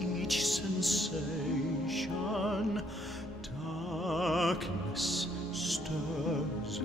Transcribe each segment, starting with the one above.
each sensation. Darkness stirs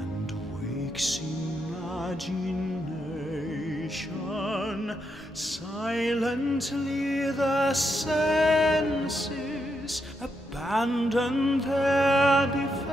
and wakes imagination. Silently the senses abandon their defenses.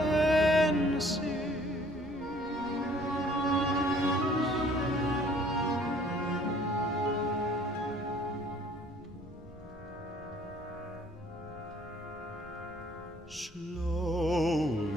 Slowly,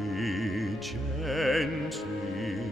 gently,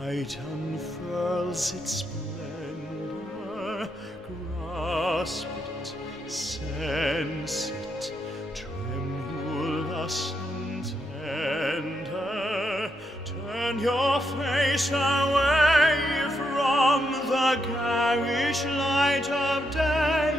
night unfurls its splendor. Grasp it, sense it, tremulous and tender. Turn your face away from the garish light of day.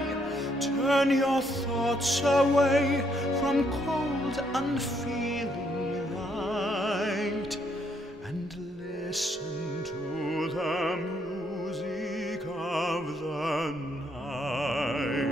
Turn your thoughts away from cold, unfeeling light and listen to the music of the night.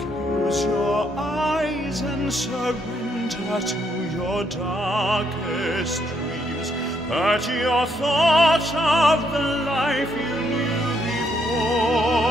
Close your eyes and surrender to your darkest dreams. Purge your thoughts of the life you knew before.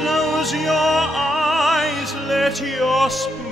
Close your eyes, let your spirit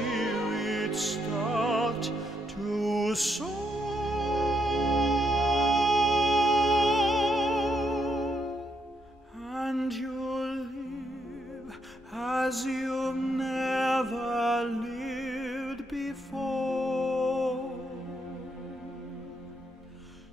as you've never lived before.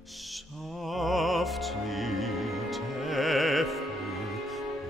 Softly, deftly,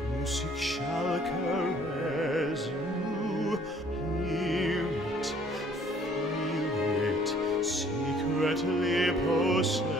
music shall caress you. Hear it, feel it, secretly possess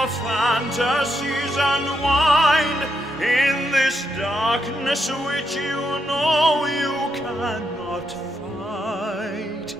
your fantasies unwind in this darkness which you know you cannot fight.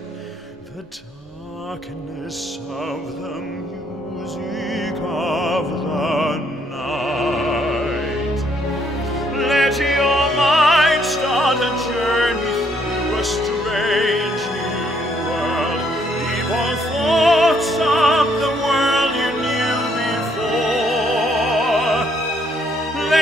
The darkness of the music of the night.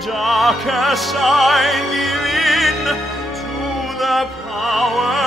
darkest I give in to the power